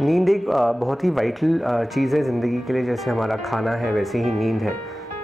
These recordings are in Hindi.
नींद एक बहुत ही वाइटल चीज़ है ज़िंदगी के लिए। जैसे हमारा खाना है, वैसे ही नींद है।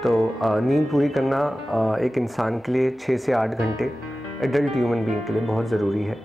तो नींद पूरी करना एक इंसान के लिए छः से आठ घंटे एडल्ट ह्यूमन बींग के लिए बहुत ज़रूरी है।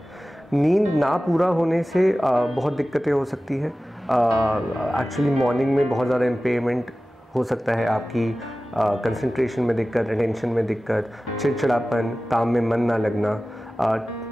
नींद ना पूरा होने से बहुत दिक्कतें हो सकती है। एक्चुअली मॉर्निंग में बहुत ज़्यादा इम्पेयरमेंट हो सकता है आपकी कंसंट्रेशन में दिक्कत अटेंशन में दिक्कत, चिड़चिड़ापन, काम में मन ना लगना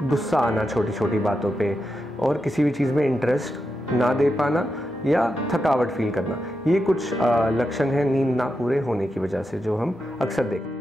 गुस्सा आना छोटी छोटी बातों पे, और किसी भी चीज़ में इंटरेस्ट ना दे पाना या थकावट फील करना। ये कुछ लक्षण हैं नींद ना पूरे होने की वजह से जो हम अक्सर देखते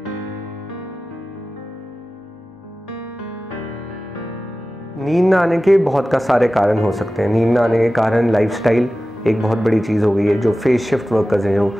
नींद ना आने के बहुत का सारे कारण हो सकते हैं। नींद ना आने के कारण लाइफस्टाइल एक बहुत बड़ी चीज़ हो गई है, जो फेस शिफ्ट वर्कर्स हैं जो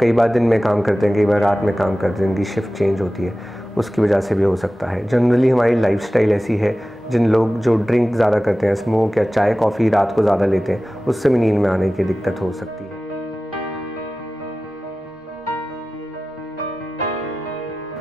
कई बार दिन में काम करते हैं, कई बार रात में काम करते हैं, उनकी शिफ्ट चेंज होती है। उसकी वजह से भी हो सकता है। जनरली हमारी लाइफस्टाइल ऐसी है जिन लोग जो ड्रिंक ज़्यादा करते हैं स्मोक या चाय कॉफ़ी रात को ज़्यादा लेते हैं, उससे भी नींद में आने की दिक्कत हो सकती है।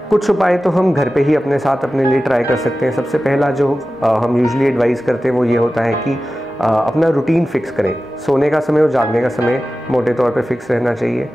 कुछ उपाय तो हम घर पे ही अपने साथ अपने लिए ट्राई कर सकते हैं। सबसे पहला जो हम यूजुअली एडवाइस करते हैं वो ये होता है कि अपना रूटीन फिक्स करें। सोने का समय और जागने का समय मोटे तौर पे फिक्स रहना चाहिए।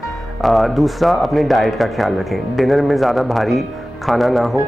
दूसरा, अपने डाइट का ख्याल रखें। डिनर में ज़्यादा भारी खाना ना हो।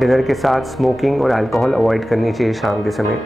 डिनर के साथ स्मोकिंग और अल्कोहल अवॉइड करनी चाहिए शाम के समय।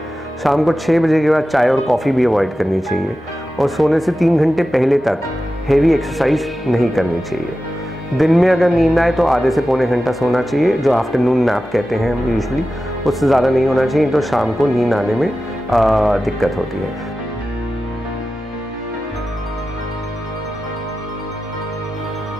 शाम को छः बजे के बाद चाय और कॉफ़ी भी अवॉइड करनी चाहिए और सोने से तीन घंटे पहले तक हेवी एक्सरसाइज नहीं करनी चाहिए। दिन में अगर नींद आए तो आधे से पौने घंटा सोना चाहिए जो आफ्टरनून नैप कहते हैं हम यूजली उससे ज़्यादा नहीं होना चाहिए तो शाम को नींद आने में आ, दिक्कत होती है।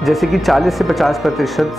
जैसे कि 40 से 50 प्रतिशत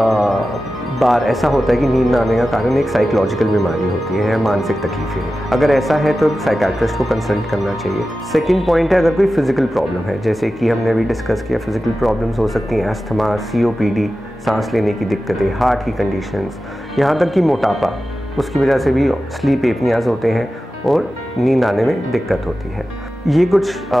बार ऐसा होता है कि नींद ना आने का कारण एक साइकोलॉजिकल बीमारी होती है मानसिक तकलीफें अगर ऐसा है तो साइकाट्रिस्ट को कंसल्ट करना चाहिए। सेकेंड पॉइंट है, अगर कोई फ़िज़िकल प्रॉब्लम है, जैसे कि हमने अभी डिस्कस किया फ़िज़िकल प्रॉब्लम्स हो सकती हैं अस्थमा सीओपीडी सांस लेने की दिक्कतें हार्ट की कंडीशंस यहाँ तक कि मोटापा, उसकी वजह से भी स्लीप एपनियाज होते हैं और नींद आने में दिक्कत होती है। ये कुछ आ,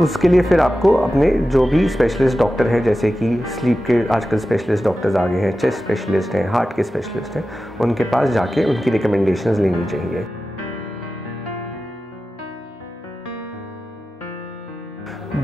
उसके लिए फिर आपको अपने जो भी स्पेशलिस्ट डॉक्टर हैं जैसे कि स्लीप के आजकल स्पेशलिस्ट डॉक्टर्स आ गए हैं चेस्ट स्पेशलिस्ट हैं हार्ट के स्पेशलिस्ट हैं उनके पास जाके उनकी रिकमेंडेशंस लेनी चाहिए।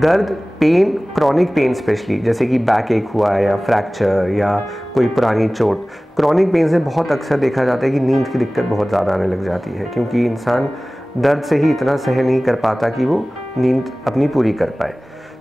दर्द पेन क्रॉनिक पेन स्पेशली जैसे कि बैक एक हुआ है या फ्रैक्चर या कोई पुरानी चोट। क्रॉनिक पेन से बहुत अक्सर देखा जाता है कि नींद की दिक्कत बहुत ज़्यादा आने लग जाती है क्योंकि इंसान दर्द से ही इतना सह नहीं कर पाता कि वो नींद अपनी पूरी कर पाए।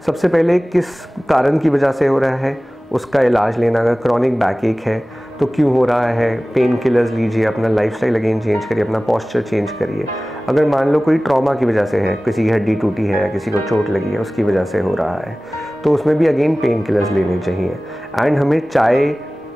सबसे पहले किस कारण की वजह से हो रहा है? उसका इलाज लेना, अगर क्रॉनिक बैक एक है तो क्यों हो रहा है? पेन किलर्स लीजिए, अपना लाइफ स्टाइल अगेन चेंज करिए, अपना पॉस्चर चेंज करिए। अगर मान लो कोई ट्रॉमा की वजह से है, किसी की हड्डी टूटी है या किसी को चोट लगी है, उसकी वजह से हो रहा है तो उसमें भी अगेन पेन किलर्स लेने चाहिए। एंड हमें चाय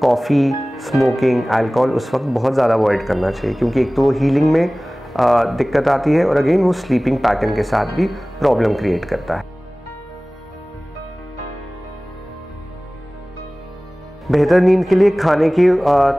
कॉफ़ी स्मोकिंग अल्कोहल उस वक्त बहुत ज़्यादा अवॉइड करना चाहिए, क्योंकि एक तो वो हीलिंग में दिक्कत आती है और अगेन वो स्लीपिंग पैटर्न के साथ भी प्रॉब्लम क्रिएट करता है। बेहतर नींद के लिए खाने की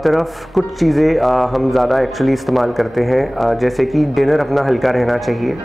तरफ़ कुछ चीज़ें हम ज़्यादा एक्चुअली इस्तेमाल करते हैं। जैसे कि डिनर अपना हल्का रहना चाहिए।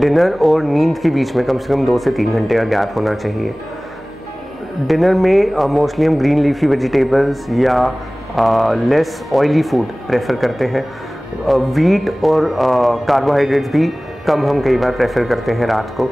डिनर और नींद के बीच में कम से कम दो से तीन घंटे का गैप होना चाहिए। डिनर में मोस्टली हम ग्रीन लीफी वेजिटेबल्स या लेस ऑयली फ़ूड प्रेफर करते हैं। वीट और कार्बोहाइड्रेट्स भी कम हम कई बार प्रेफर करते हैं रात को।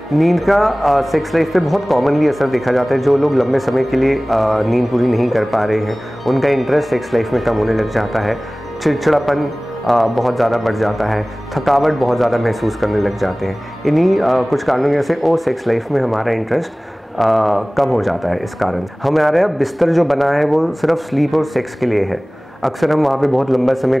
नींद का सेक्स लाइफ पे बहुत कॉमनली असर देखा जाता है। जो लोग लंबे समय के लिए नींद पूरी नहीं कर पा रहे हैं, उनका इंटरेस्ट सेक्स लाइफ में कम होने लग जाता है। चिड़चिड़ापन बहुत ज़्यादा बढ़ जाता है, थकावट बहुत ज़्यादा महसूस करने लग जाते हैं। इन्हीं कुछ कारणों की वजह से ओ सेक्स लाइफ में हमारा इंटरेस्ट कम हो जाता है इस कारण हमारे यहाँ बिस्तर जो बना है वो सिर्फ़ स्लीप और सेक्स के लिए है। अक्सर हम वहाँ पे बहुत लंबा समय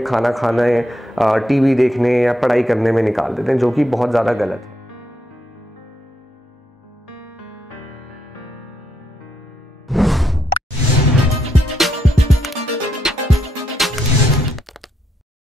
खाना खाना है टीवी देखने या पढ़ाई करने में निकाल देते हैं, जो कि बहुत ज़्यादा गलत है।